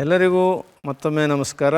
ಎಲ್ಲರಿಗೂ ಮತ್ತೊಮ್ಮೆ ನಮಸ್ಕಾರ.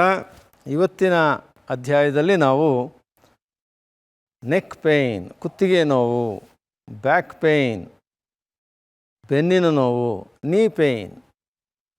ಇವತ್ತಿನ ಅಧ್ಯಾಯದಲ್ಲಿ ನಾವು ನೆಕ್ ಪೇಯ್ನ್ ಕುತ್ತಿಗೆ ನೋವು ಬ್ಯಾಕ್ ಪೇಯ್ನ್ ಬೆನ್ನಿನ ನೋವು ನೀ ಪೇಯ್ನ್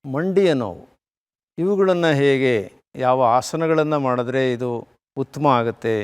ಮಂಡಿಯ ನೋವು, ಇವುಗಳನ್ನು ಹೇಗೆ, ಯಾವ ಆಸನಗಳನ್ನು ಮಾಡಿದ್ರೆ ಇದು ಉತ್ತಮ ಆಗುತ್ತೆ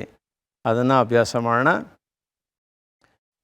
ಅದನ್ನು ಅಭ್ಯಾಸ ಮಾಡೋಣ.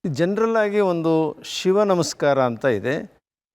ಜನರಲ್ಲಾಗಿ ಒಂದು ಶಿವ ನಮಸ್ಕಾರ ಅಂತ ಇದೆ.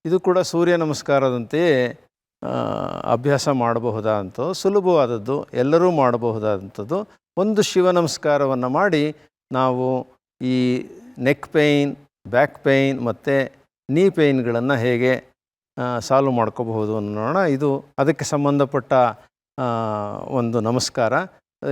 ಇದು ಕೂಡ ಸೂರ್ಯ ನಮಸ್ಕಾರದಂತೆಯೇ ಅಭ್ಯಾಸ ಮಾಡಬಹುದಾದಂಥದ್ದು, ಸುಲಭವಾದದ್ದು, ಎಲ್ಲರೂ ಮಾಡಬಹುದಾದಂಥದ್ದು, ಒಂದು ಶಿವ ನಮಸ್ಕಾರವನ್ನು ಮಾಡಿ ನಾವು ಈ ನೆಕ್ ಪೇಯ್ನ್ ಬ್ಯಾಕ್ ಪೇಯ್ನ್ ಮತ್ತು ನೀ ಪೇಯ್ನ್ಗಳನ್ನು ಹೇಗೆ ಸಾಲ್ವ್ ಮಾಡ್ಕೋಬಹುದು ಅನ್ನೋಣ ಇದು ಅದಕ್ಕೆ ಸಂಬಂಧಪಟ್ಟ ಒಂದು ನಮಸ್ಕಾರ.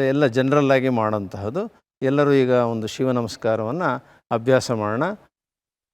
ಎಲ್ಲ ಜನರಲ್ಲಾಗಿ ಮಾಡೋಂತಹದ್ದು. ಎಲ್ಲರೂ ಈಗ ಒಂದು ಶಿವ ನಮಸ್ಕಾರವನ್ನು ಅಭ್ಯಾಸ ಮಾಡೋಣ.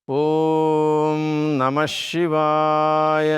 ಓಂ ನಮಃ ಶಿವಾಯ.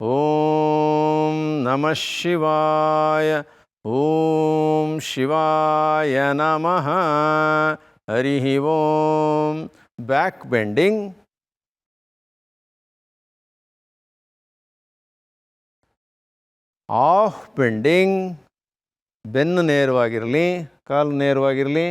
ಓಂ ನಮಃ ಶಿವಾಯ ಓಂ ಶಿವಾಯ ನಮಃ ಹರಿ ಓಂ ಬ್ಯಾಕ್ ಬೆಂಡಿಂಗ್ ಆಫ್ ಬೆಂಡಿಂಗ್ ಬೆನ್ನು ನೇರವಾಗಿರಲಿ ಕಾಲು ನೇರವಾಗಿರಲಿ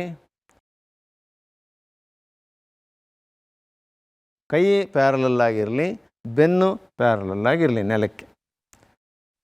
ಕೈ ಪ್ಯಾರಲಲ್ ಆಗಿರಲಿ ಬೆನ್ನು ಪ್ಯಾರಲಲ್ ಆಗಿರಲಿ ನೆಲಕ್ಕೆ.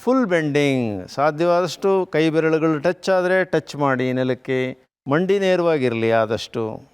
ಫುಲ್ ಬೆಂಡಿಂಗ್ ಸಾಧ್ಯವಾದಷ್ಟು ಕೈ ಬೆರಳುಗಳು ಟಚ್ ಆದರೆ ಟಚ್ ಮಾಡಿ ನೆಲಕ್ಕೆ, ಮಂಡಿ ನೇರವಾಗಿರಲಿ ಆದಷ್ಟು.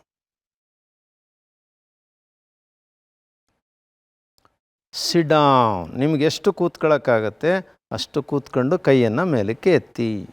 ಸಿಡಾನ್ ನಿಮ್ಗೆ ಎಷ್ಟು ಕೂತ್ಕೊಳ್ಳೋಕ್ಕಾಗತ್ತೆ ಅಷ್ಟು ಕೂತ್ಕೊಂಡು ಕೈಯನ್ನು ಮೇಲಕ್ಕೆ ಎತ್ತಿ.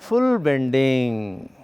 Full bending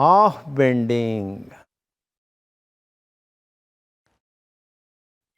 half bending.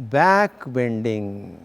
Back bending.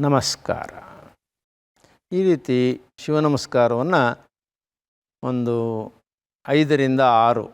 ನಮಸ್ಕಾರ. ಈ ರೀತಿ ಶಿವ ನಮಸ್ಕಾರವನ್ನು ಒಂದು ಐದರಿಂದ ಆರು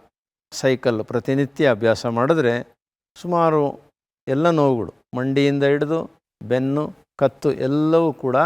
ಸೈಕಲ್ ಪ್ರತಿನಿತ್ಯ ಅಭ್ಯಾಸ ಮಾಡಿದ್ರೆ ಸುಮಾರು ಎಲ್ಲ ನೋವುಗಳು, ಮಂಡಿಯಿಂದ ಹಿಡಿದು ಬೆನ್ನು, ಕತ್ತು ಎಲ್ಲವೂ ಕೂಡ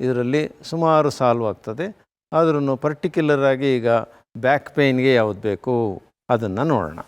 ಇದರಲ್ಲಿ ಸುಮಾರು ಸಾಲ್ವ್ ಆಗ್ತದೆ. ಆದ್ರೂ ಪರ್ಟಿಕ್ಯುಲರ್ ಆಗಿ ಈಗ ಬ್ಯಾಕ್ ಪೇಯ್ನ್ಗೆ ಯಾವುದು ಬೇಕು ಅದನ್ನು ನೋಡೋಣ.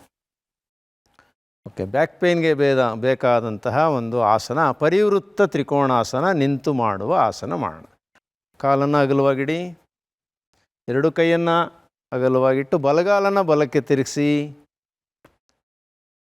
ಓಕೆ ಬ್ಯಾಕ್ ಪೇಯ್ನ್ಗೆ ಬೇದ, ಬೇಕಾದಂತಹ ಒಂದು ಆಸನ, ಪರಿವೃತ್ತ ತ್ರಿಕೋಣಾಸನ ನಿಂತು ಮಾಡುವ ಆಸನ ಮಾಡೋಣ. ಕಾಲನ್ನು ಅಗಲವಾಗಿಡಿ. ಎರಡು ಕೈಯನ್ನು ಅಗಲವಾಗಿಟ್ಟು ಬಲಗಾಲನ್ನು ಬಲಕ್ಕೆ ತಿರುಗಿಸಿ.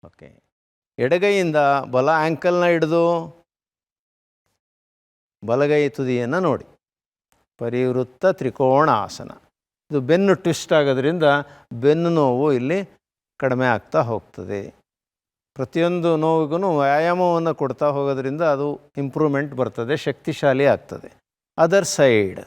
ಓಕೆ ಎಡಗೈಯಿಂದ ಬಲ ಆ್ಯಂಕಲ್ನ ಹಿಡಿದು ಬಲಗೈ ತುದಿಯನ್ನು ನೋಡಿ. ಪರಿವೃತ್ತ ತ್ರಿಕೋಣ ಆಸನ ಇದು ಬೆನ್ನು ಟ್ವಿಸ್ಟ್ ಆಗೋದ್ರಿಂದ ಬೆನ್ನು ನೋವು ಇಲ್ಲಿ ಕಡಿಮೆ ಆಗ್ತಾ ಹೋಗ್ತದೆ. ಪ್ರತಿಯೊಂದು ನೋವಿಗೂ ವ್ಯಾಯಾಮವನ್ನು ಕೊಡ್ತಾ ಹೋಗೋದ್ರಿಂದ ಅದು ಇಂಪ್ರೂವ್ಮೆಂಟ್ ಬರ್ತದೆ, ಶಕ್ತಿಶಾಲಿ ಆಗ್ತದೆ. Other side.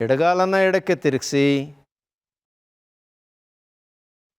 ಎಡಗಾಲನ್ನು ಎಡಕ್ಕೆ ತಿರುಗಿಸಿ.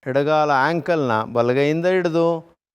ಎಡಗಾಲ ಆ್ಯಂಕಲ್ನ ಬಲಗೈಯಿಂದ ಹಿಡಿದು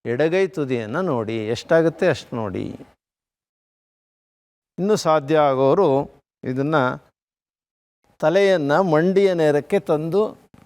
ಎಡಗೈ ತುದಿಯನ್ನು ನೋಡಿ, ಎಷ್ಟಾಗುತ್ತೆ ಅಷ್ಟು ನೋಡಿ. ಇನ್ನೂ ಸಾಧ್ಯ ಆಗೋರು ಇದನ್ನು ತಲೆಯನ್ನು ಮಂಡಿಯ ನೇರಕ್ಕೆ ತಂದು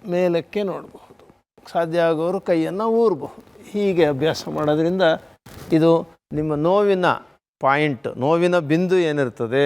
ಮೇಲಕ್ಕೆ ನೋಡಬಹುದು. ಸಾಧ್ಯ ಆಗೋರು ಕೈಯನ್ನು ಊರಬಹುದು. ಹೀಗೆ ಅಭ್ಯಾಸ ಮಾಡೋದ್ರಿಂದ ಇದು ನಿಮ್ಮ ನೋವಿನ ಪಾಯಿಂಟ್, ನೋವಿನ ಬಿಂದು ಏನಿರ್ತದೆ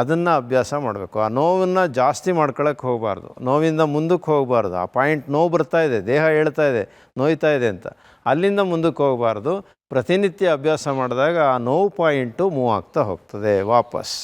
ಅದನ್ನು ಅಭ್ಯಾಸ ಮಾಡಬೇಕು. ಆ ನೋವನ್ನು ಜಾಸ್ತಿ ಮಾಡ್ಕೊಳಕ್ಕೆ ಹೋಗಬಾರ್ದು. ನೋವಿಂದ ಮುಂದಕ್ಕೆ ಹೋಗಬಾರ್ದು. ಆ ಪಾಯಿಂಟ್ ನೋವು ಬರ್ತಾ ಇದೆ, ದೇಹ ಹೇಳ್ತಾ ಇದೆ, ನೋಯ್ತಾ ಇದೆ ಅಂತ. ಅಲ್ಲಿಂದ ಮುಂದಕ್ಕೆ ಹೋಗಬಾರ್ದು. ಪ್ರತಿನಿತ್ಯ ಅಭ್ಯಾಸ ಮಾಡಿದಾಗ ಆ ನೋವು ಪಾಯಿಂಟು ಮೂವ್ ಆಗ್ತಾ ಹೋಗ್ತದೆ ವಾಪಸ್.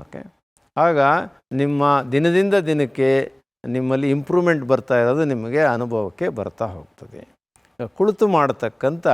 ಓಕೆ ಆಗ ನಿಮ್ಮ ದಿನದಿಂದ ದಿನಕ್ಕೆ ನಿಮ್ಮಲ್ಲಿ ಇಂಪ್ರೂವ್ಮೆಂಟ್ ಬರ್ತಾ ಇರೋದು ನಿಮಗೆ ಅನುಭವಕ್ಕೆ ಬರ್ತಾ ಹೋಗ್ತದೆ. ಕುಳಿತು ಮಾಡತಕ್ಕಂಥ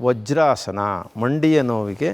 ವಜ್ರಾಸನ, ಮಂಡಿಯ ನೋವಿಗೆ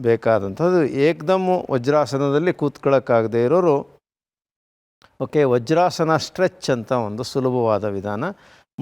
ಬೇಕಾದಂಥದ್ದು. ಏಕದಮ್ ವಜ್ರಾಸನದಲ್ಲಿ ಕೂತ್ಕೊಳ್ಳೋಕ್ಕಾಗದೇ ಇರೋರು, ಓಕೆ, ವಜ್ರಾಸನ ಸ್ಟ್ರೆಚ್ ಅಂತ ಒಂದು ಸುಲಭವಾದ ವಿಧಾನ.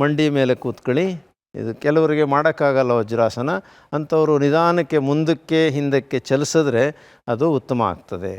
ಮಂಡಿ ಮೇಲೆ ಕೂತ್ಕೊಳ್ಳಿ. ಇದು ಕೆಲವರಿಗೆ ಮಾಡೋಕ್ಕಾಗಲ್ಲ ವಜ್ರಾಸನ. ಅಂಥವರು ನಿಧಾನಕ್ಕೆ ಮುಂದಕ್ಕೆ ಹಿಂದಕ್ಕೆ ಚಲಿಸಿದ್ರೆ ಅದು ಉತ್ತಮ ಆಗ್ತದೆ.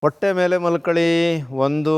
ಹೊಟ್ಟೆ ಮೇಲೆ ಮಲ್ಕೊಳ್ಳಿ. ಒಂದು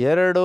ಎರಡು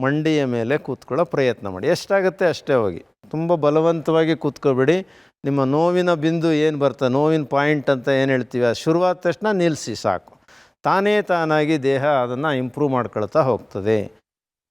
ಮಂಡಿಯ ಮೇಲೆ ಕೂತ್ಕೊಳ್ಳೋ ಪ್ರಯತ್ನ ಮಾಡಿ. ಎಷ್ಟಾಗುತ್ತೆ ಅಷ್ಟೇ ಹೋಗಿ. ತುಂಬ ಬಲವಂತವಾಗಿ ಕೂತ್ಕೊಬೇಡಿ. ನಿಮ್ಮ ನೋವಿನ ಬಿಂದು ಏನು ಬರ್ತದೆ, ನೋವಿನ ಪಾಯಿಂಟ್ ಅಂತ ಏನು ಹೇಳ್ತೀವಿ ಅದು ಶುರುವಾದ ತಕ್ಷಣ ನಿಲ್ಲಿಸಿ ಸಾಕು. ತಾನೇ ತಾನಾಗಿ ದೇಹ ಅದನ್ನು ಇಂಪ್ರೂವ್ ಮಾಡ್ಕೊಳ್ತಾ ಹೋಗ್ತದೆ.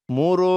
ಮೂರು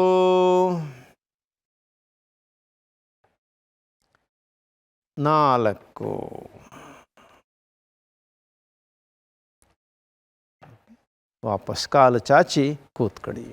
ನಾಲ್ಕು. ವಾಪಸ್ ಕಾಲು ಚಾಚಿ ಕೂತ್ಕಡಿ.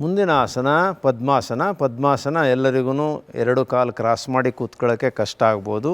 ಮುಂದಿನ ಆಸನ, ಪದ್ಮಾಸನ ಪದ್ಮಾಸನ ಎಲ್ಲರಿಗೂ ಎರಡು ಕಾಲು ಕ್ರಾಸ್ ಮಾಡಿ ಕೂತ್ಕೊಳ್ಳೋಕ್ಕೆ ಕಷ್ಟ ಆಗ್ಬೋದು.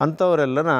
ಅಂಥವರೆಲ್ಲನ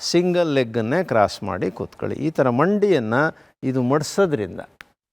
ಸಿಂಗಲ್ ಲೆಗ್ಗನ್ನೇ ಕ್ರಾಸ್ ಮಾಡಿ ಕೂತ್ಕೊಳ್ಳಿ. ಈ ಥರ ಮಂಡಿಯನ್ನು ಇದು ಮಡಿಸೋದ್ರಿಂದ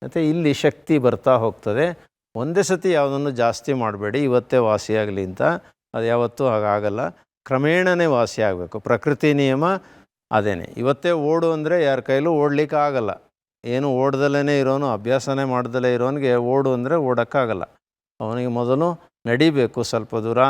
ಮತ್ತು ಇಲ್ಲಿ ಶಕ್ತಿ ಬರ್ತಾ ಹೋಗ್ತದೆ. ಒಂದೇ ಸತಿ ಯಾವುದನ್ನು ಜಾಸ್ತಿ ಮಾಡಬೇಡಿ, ಇವತ್ತೇ ವಾಸಿಯಾಗಲಿ ಅಂತ. ಅದು ಯಾವತ್ತೂ ಹಾಗಾಗಲ್ಲ. ಕ್ರಮೇಣನೇ ವಾಸಿ ಆಗಬೇಕು. ಪ್ರಕೃತಿ ನಿಯಮ ಅದೇನೆ. ಇವತ್ತೇ ಓಡು ಅಂದರೆ ಯಾರ ಕೈಲೂ ಓಡಲಿಕ್ಕೆ ಆಗಲ್ಲ ಏನು ಓಡ್ದಲೇ ಇರೋನು, ಅಭ್ಯಾಸನೇ ಮಾಡ್ದಲೇ ಇರೋನಿಗೆ ಓಡು ಅಂದರೆ ಓಡೋಕ್ಕಾಗಲ್ಲ. ಅವನಿಗೆ ಮೊದಲು ನಡಿಬೇಕು ಸ್ವಲ್ಪ ದೂರ,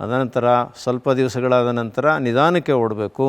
ಅದನಂತರ ಸ್ವಲ್ಪ ದಿವಸಗಳಾದ ನಂತರ ನಿಧಾನಕ್ಕೆ ಓಡಬೇಕು,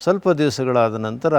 ಸ್ವಲ್ಪ ದಿವಸಗಳಾದ ನಂತರ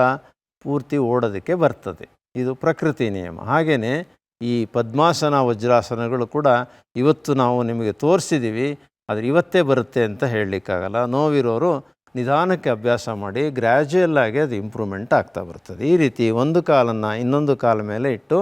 ಪೂರ್ತಿ ಓಡೋದಕ್ಕೆ ಬರ್ತದೆ. ಇದು ಪ್ರಕೃತಿ ನಿಯಮ. ಹಾಗೆಯೇ ಈ ಪದ್ಮಾಸನ, ವಜ್ರಾಸನಗಳು ಕೂಡ ಇವತ್ತು ನಾವು ನಿಮಗೆ ತೋರಿಸಿದ್ದೀವಿ ಆದರೆ ಇವತ್ತೇ ಬರುತ್ತೆ ಅಂತ ಹೇಳಲಿಕ್ಕಾಗಲ್ಲ. ನೋವಿರೋರು ನಿಧಾನಕ್ಕೆ ಅಭ್ಯಾಸ ಮಾಡಿ ಗ್ರ್ಯಾಜುಯಲ್ ಆಗಿ ಅದು ಇಂಪ್ರೂವ್ಮೆಂಟ್ ಆಗ್ತಾ ಬರ್ತದೆ. ಈ ರೀತಿ ಒಂದು ಕಾಲನ್ನು ಇನ್ನೊಂದು ಕಾಲ ಮೇಲೆ ಇಟ್ಟು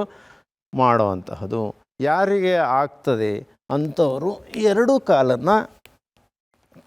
ಮಾಡುವಂತಹದ್ದು ಯಾರಿಗೆ ಆಗ್ತದೆ ಅಂಥವರು ಎರಡೂ ಕಾಲನ್ನು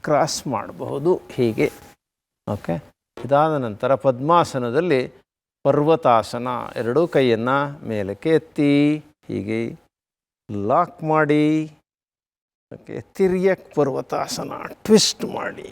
ಕ್ರಾಸ್ ಮಾಡಬಹುದು. ಹೀಗೆ. ಓಕೆ ಇದಾದ ನಂತರ ಪದ್ಮಾಸನದಲ್ಲಿ ಪರ್ವತಾಸನ ಎರಡೂ ಕೈಯನ್ನು ಮೇಲಕ್ಕೆ ಎತ್ತಿ, ಹೀಗೆ ಲಾಕ್ ಮಾಡಿ, ಓಕೆ ತಿರ್ಯಕ್ ಪರ್ವತಾಸನ ಟ್ವಿಸ್ಟ್ ಮಾಡಿ.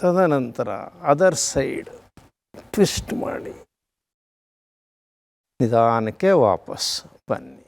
ತದನಂತರ ಅದರ್ ಸೈಡ್ ಟ್ವಿಸ್ಟ್ ಮಾಡಿ. ನಿಧಾನಕ್ಕೆ ವಾಪಸ್ ಬನ್ನಿ.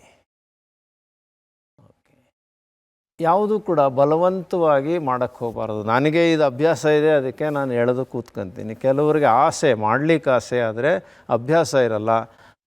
ಯಾವುದು ಕೂಡ ಬಲವಂತವಾಗಿ ಮಾಡೋಕ್ಕೆ ಹೋಗಬಾರ್ದು. ನನಗೆ ಇದು ಅಭ್ಯಾಸ ಇದೆ, ಅದಕ್ಕೆ ನಾನು ಎಳೆದು ಕೂತ್ಕೊಂತೀನಿ. ಕೆಲವರಿಗೆ ಆಸೆ, ಮಾಡಲಿಕ್ಕೆ ಆಸೆ ಆದರೆ ಅಭ್ಯಾಸ ಇರಲ್ಲ.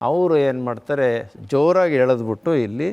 ಅವರು ಏನು ಮಾಡ್ತಾರೆ, ಜೋರಾಗಿ ಎಳೆದ್ಬಿಟ್ಟು ಇಲ್ಲಿ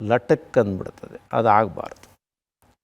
ಲಟಕ್ಕಂದ್ಬಿಡ್ತದೆ. ಅದು ಆಗಬಾರ್ದು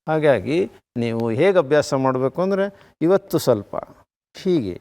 ಹಾಗಾಗಿ ನೀವು ಹೇಗೆ ಅಭ್ಯಾಸ ಮಾಡಬೇಕು ಅಂದರೆ ಇವತ್ತು ಸ್ವಲ್ಪ, ಹೀಗೆ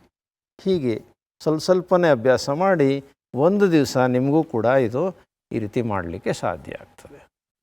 ಹೀಗೆ ಸ್ವಲ್ಪ ಸ್ವಲ್ಪನೇ ಅಭ್ಯಾಸ ಮಾಡಿ ಒಂದು ದಿವಸ ನಿಮಗೂ ಕೂಡ ಇದು ಈ ರೀತಿ ಮಾಡಲಿಕ್ಕೆ ಸಾಧ್ಯ ಆಗ್ತದೆ.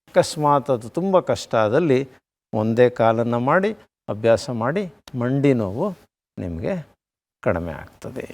ಅಕಸ್ಮಾತ್ ಅದು ತುಂಬ ಕಷ್ಟ ಆದಲ್ಲಿ ಒಂದೇ ಕಾಲನ್ನು ಮಾಡಿ, ಅಭ್ಯಾಸ ಮಾಡಿ ಮಂಡಿ ನೋವು ನಿಮಗೆ ಕಡಿಮೆ ಆಗ್ತದೆ.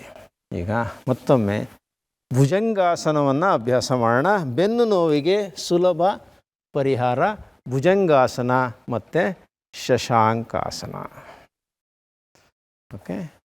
ಈಗ ಮತ್ತೊಮ್ಮೆ ಭುಜಂಗಾಸನವನ್ನು ಅಭ್ಯಾಸ ಮಾಡೋಣ. ಬೆನ್ನು ನೋವಿಗೆ ಸುಲಭ ಪರಿಹಾರ ಭುಜಂಗಾಸನ ಮತ್ತು ಶಶಾಂಕಾಸನ. ಓಕೆ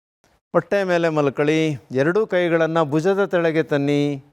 ಹೊಟ್ಟೆ ಮೇಲೆ ಮಲ್ಕಳಿ, ಎರಡೂ ಕೈಗಳನ್ನು ಭುಜದ ತೆಳಗೆ ತನ್ನಿ,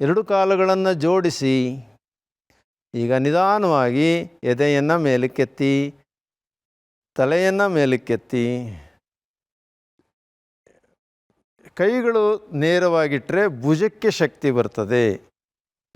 ಎರಡು ಕಾಲುಗಳನ್ನು ಜೋಡಿಸಿ, ಈಗ ನಿಧಾನವಾಗಿ ಎದೆಯನ್ನು ಮೇಲಕ್ಕೆತ್ತಿ, ತಲೆಯನ್ನು ಮೇಲಕ್ಕೆತ್ತಿ, ಕೈಗಳು ನೇರವಾಗಿಟ್ಟರೆ ಭುಜಕ್ಕೆ ಶಕ್ತಿ ಬರ್ತದೆ.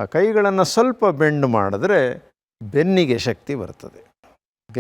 ಆ ಕೈಗಳನ್ನು ಸ್ವಲ್ಪ ಬೆಂಡ್ ಮಾಡಿದ್ರೆ ಬೆನ್ನಿಗೆ ಶಕ್ತಿ ಬರ್ತದೆ.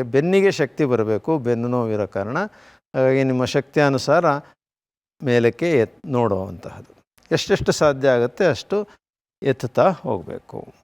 ಬೆನ್ನಿಗೆ ಶಕ್ತಿ ಬರಬೇಕು, ಬೆನ್ನು ನೋವಿರೋ ಕಾರಣ. ಹಾಗಾಗಿ ನಿಮ್ಮ ಶಕ್ತಿ ಅನುಸಾರ ಮೇಲಕ್ಕೆ ಎತ್, ನೋಡುವಂತಹದ್ದು. ಎಷ್ಟೆಷ್ಟು ಸಾಧ್ಯ ಆಗುತ್ತೆ ಅಷ್ಟು ಎತ್ತುತ್ತಾ ಹೋಗಬೇಕು.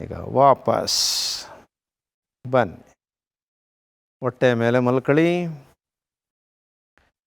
ಈಗ ವಾಪಸ್. ಬನ್ನಿ. ಹೊಟ್ಟೆ ಮೇಲೆ ಮಲ್ಕಳಿ.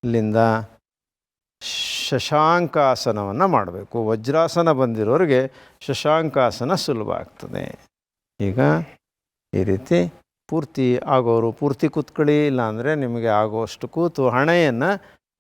ಇಲ್ಲಿಂದ ಶಶಾಂಕಾಸನವನ್ನು ಮಾಡಬೇಕು. ವಜ್ರಾಸನ ಬಂದಿರೋರಿಗೆ ಶಶಾಂಕಾಸನ ಸುಲಭ ಆಗ್ತದೆ. ಈಗ ಈ ರೀತಿ ಪೂರ್ತಿ ಆಗೋರು ಪೂರ್ತಿ ಕೂತ್ಕೊಳ್ಳಿ, ಇಲ್ಲಾಂದರೆ ನಿಮಗೆ ಆಗುವಷ್ಟು ಕೂತು ಹಣೆಯನ್ನು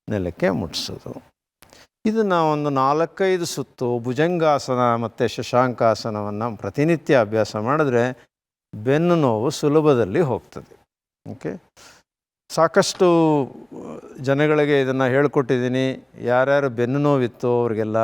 ನೆಲಕ್ಕೆ ಮುಟ್ಟಿಸೋದು ಇದನ್ನು ಒಂದು ನಾಲ್ಕೈದು ಸುತ್ತು ಭುಜಂಗಾಸನ ಮತ್ತು ಶಶಾಂಕಾಸನವನ್ನು ಪ್ರತಿನಿತ್ಯ ಅಭ್ಯಾಸ ಮಾಡಿದ್ರೆ ಬೆನ್ನು ನೋವು ಸುಲಭದಲ್ಲಿ ಹೋಗ್ತದೆ. ಓಕೆ? ಸಾಕಷ್ಟು ಜನಗಳಿಗೆ ಇದನ್ನು ಹೇಳ್ಕೊಟ್ಟಿದ್ದೀನಿ. ಯಾರ್ಯಾರು ಬೆನ್ನು ನೋವಿತ್ತು ಅವರಿಗೆಲ್ಲ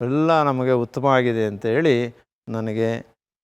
ಎಲ್ಲ ನಮಗೆ ಉತ್ತಮ ಆಗಿದೆ ಅಂತ ಹೇಳಿ ನನಗೆ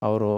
ಅವರು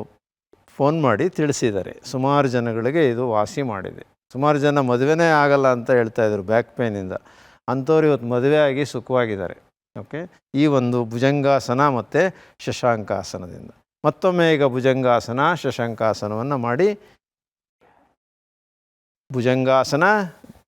ಫೋನ್ ಮಾಡಿ ತಿಳಿಸಿದ್ದಾರೆ. ಸುಮಾರು ಜನಗಳಿಗೆ ಇದು ವಾಸಿ ಮಾಡಿದೆ. ಸುಮಾರು ಜನ ಮದುವೆನೇ ಆಗಲ್ಲ ಅಂತ ಹೇಳ್ತಾಯಿದ್ರು ಬ್ಯಾಕ್ ಪೇನಿಂದ ಅಂಥವ್ರು ಇವತ್ತು ಮದುವೆ ಆಗಿ ಸುಖವಾಗಿದ್ದಾರೆ. ಓಕೆ? ಈ ಒಂದು ಭುಜಂಗಾಸನ ಮತ್ತು ಶಶಾಂಕಾಸನದಿಂದ. ಮತ್ತೊಮ್ಮೆ ಈಗ ಭುಜಂಗಾಸನ, ಶಶಾಂಕಾಸನವನ್ನು ಮಾಡಿ. ಭುಜಂಗಾಸನ,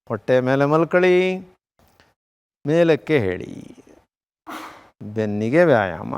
ಹೊಟ್ಟೆ ಮೇಲೆ ಮಲ್ಕಳಿ. ಮೇಲಕ್ಕೆ ಹೇಳಿ. ಬೆನ್ನಿಗೆ ವ್ಯಾಯಾಮ.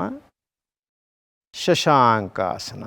ಶಶಾಂಕಾಸನ.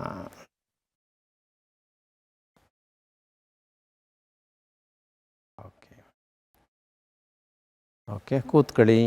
ಓಕೆ, ಕೂತ್ಕೊಳ್ಳಿ.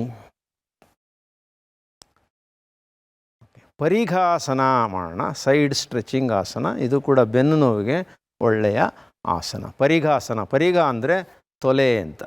ಪರಿಘಾಸನ ಮಾಡೋಣ ಸೈಡ್ ಸ್ಟ್ರೆಚಿಂಗ್ ಆಸನ, ಇದು ಕೂಡ ಬೆನ್ನು ನೋವಿಗೆ ಒಳ್ಳೆಯ ಆಸನ. ಪರಿಘಾಸನ, ಪರಿಘ ಅಂದರೆ ತೊಲೆ ಅಂತ.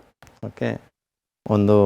ಓಕೆ, ಒಂದು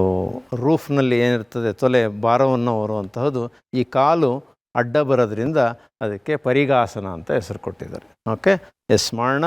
ರೂಫ್ನಲ್ಲಿ ಏನಿರ್ತದೆ, ತೊಲೆ ಭಾರವನ್ನು ಹೊರುವಂತಹದ್ದು, ಈ ಕಾಲು ಅಡ್ಡ ಬರೋದ್ರಿಂದ ಅದಕ್ಕೆ ಪರಿಘಾಸನ ಅಂತ ಹೆಸರು ಕೊಟ್ಟಿದ್ದಾರೆ. ಓಕೆ, ಎಸ್ ಮಾಡೋಣ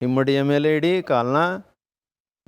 ಹಿಮ್ಮಡಿಯ ಮೇಲೆ ಇಡಿ ಕಾಲನ್ನ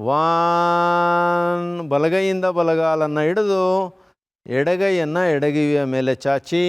ವಾನ್ ಬಲಗೈಯಿಂದ ಬಲಗಾಲನ್ನು ಹಿಡಿದು ಎಡಗೈಯನ್ನು ಎಡಗಿವಿಯ ಮೇಲೆ ಚಾಚಿ.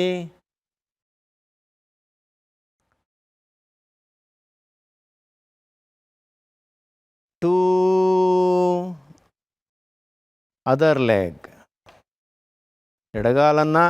ಟೂ. Other leg. ಎಡಗಾಲನ್ನು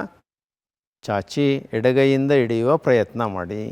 ಚಾಚಿ, ಎಡಗೈಯಿಂದ ಹಿಡಿಯುವ ಪ್ರಯತ್ನ ಮಾಡಿ.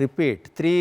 ರಿಪೀಟ್ ತ್ರೀ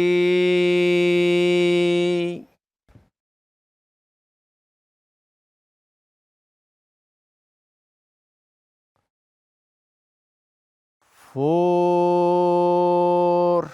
ಫೋರ್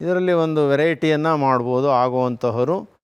ಇದರಲ್ಲಿ ಒಂದು ವೆರೈಟಿಯನ್ನು ಮಾಡ್ಬೋದು ಆಗುವಂತಹವರು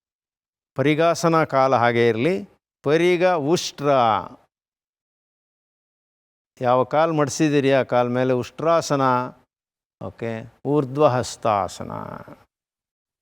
ಪರಿಗಾಸನ ಕಾಲ ಹಾಗೆ ಇರಲಿ. ಪರಿಗ ಉಷ್ಟ್ರ. ಯಾವ ಕಾಲು ಮಡಿಸಿದ್ದೀರಿ, ಆ ಕಾಲ ಮೇಲೆ ಉಷ್ಟ್ರಾಸನ. ಓಕೆ, ಊರ್ಧ್ವಹಸ್ತಾಸನ.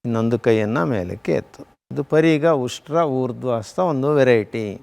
ಇನ್ನೊಂದು ಕೈಯನ್ನು ಮೇಲಕ್ಕೆ ಎತ್ತು. ಇದು ಪರಿಗ ಉಷ್ಟ್ರ ಊರ್ಧ್ವ ಹಸ್ತ ಒಂದು ವೆರೈಟಿ.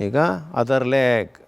ಈಗ ಅದರ್ ಲೆಗ್.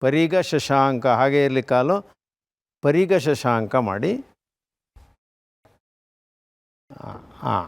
ಪರಿಗ ಶಶಾಂಕ, ಹಾಗೆ ಇರಲಿ ಕಾಲು. ಪರಿಗ ಶಶಾಂಕ ಮಾಡಿ. ಹಾಂ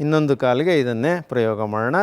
ಇನ್ನೊಂದು ಕಾಲಿಗೆ ಇದನ್ನೇ ಪ್ರಯೋಗ ಮಾಡೋಣ.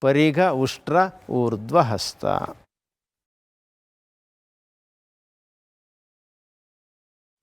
ಪರಿಗ ಉಷ್ಟ್ರ ಊರ್ಧ್ವ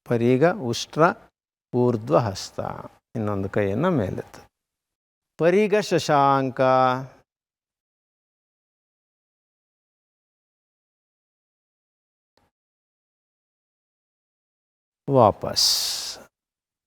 ಪರಿಗ ಉಷ್ಟ್ರ ಊರ್ಧ್ವ ಹಸ್ತ. ಇನ್ನೊಂದು ಕೈಯನ್ನು ಮೇಲೆತ್ತು. ಪರಿಗ ಶಶಾಂಕ. ವಾಪಸ್.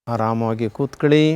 ಆರಾಮವಾಗಿ ಕೂತ್ಕೊಳ್ಳಿ.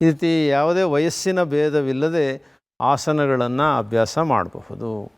ಈ ರೀತಿ ಯಾವುದೇ ವಯಸ್ಸಿನ ಭೇದವಿಲ್ಲದೆ ಆಸನಗಳನ್ನು ಅಭ್ಯಾಸ ಮಾಡಬಹುದು.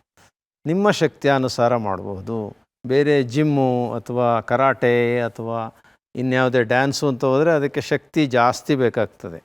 ನಿಮ್ಮ ಶಕ್ತಿಯಾನುಸಾರ ಮಾಡಬಹುದು. ಬೇರೆ ಜಿಮ್ಮು ಅಥವಾ ಕರಾಟೆ ಅಥವಾ ಇನ್ಯಾವುದೇ ಡ್ಯಾನ್ಸು ಅಂತ ಹೋದರೆ ಅದಕ್ಕೆ ಶಕ್ತಿ ಜಾಸ್ತಿ ಬೇಕಾಗ್ತದೆ.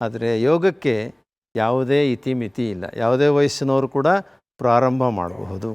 ಆದರೆ ಯೋಗಕ್ಕೆ ಯಾವುದೇ ಇತಿಮಿತಿ ಇಲ್ಲ. ಯಾವುದೇ ವಯಸ್ಸಿನವರು ಕೂಡ ಪ್ರಾರಂಭ ಮಾಡಬಹುದು.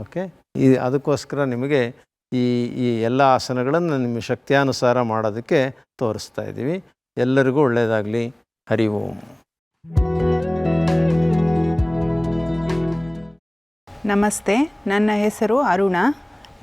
ಓಕೆ? ಈ ಅದಕ್ಕೋಸ್ಕರ ನಿಮಗೆ ಈ ಈ ಎಲ್ಲ ಆಸನಗಳನ್ನು ನಿಮ್ಮ ಶಕ್ತಿಯಾನುಸಾರ ಮಾಡೋದಕ್ಕೆ ತೋರಿಸ್ತಾ ಇದ್ದೀವಿ. ಎಲ್ಲರಿಗೂ ಒಳ್ಳೆಯದಾಗಲಿ. ಹರಿ ಓಂ. ನಮಸ್ತೆ, ನನ್ನ ಹೆಸರು ಅರುಣ.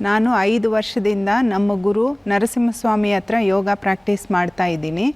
ನಾನು ಐದು ವರ್ಷದಿಂದ ನಮ್ಮ ಗುರು ನರಸಿಂಹಸ್ವಾಮಿ ಹತ್ರ ಯೋಗ ಪ್ರಾಕ್ಟೀಸ್ ಮಾಡ್ತಾ ಇದ್ದೀನಿ.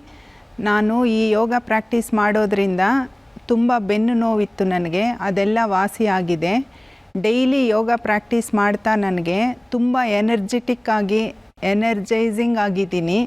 ನಾನು ಈ ಯೋಗ ಪ್ರಾಕ್ಟೀಸ್ ಮಾಡೋದರಿಂದ ತುಂಬ ಬೆನ್ನು ನೋವಿತ್ತು ನನಗೆ, ಅದೆಲ್ಲ ವಾಸಿಯಾಗಿದೆ ಡೈಲಿ ಯೋಗ ಪ್ರಾಕ್ಟೀಸ್ ಮಾಡ್ತಾ ನನಗೆ ತುಂಬ ಎನರ್ಜೆಟಿಕ್ ಆಗಿ, ಎನರ್ಜೈಸಿಂಗ್ ಆಗಿದ್ದೀನಿ.